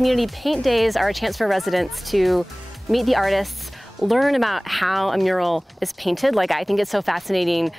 community paint days are a chance for residents to meet the artists, learn about how a mural is painted. Like I think it's so fascinating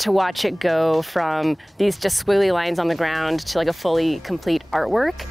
to watch it go from these just squiggly lines on the ground to like a fully complete artwork.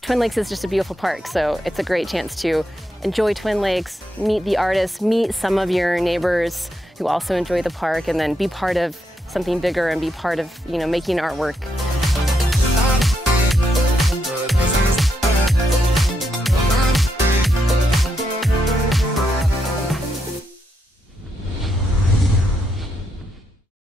Twin Lakes is just a beautiful park, so it's a great chance to enjoy Twin Lakes, meet the artists, meet some of your neighbors who also enjoy the park, and then be part of something bigger and be part of, you know, making artwork.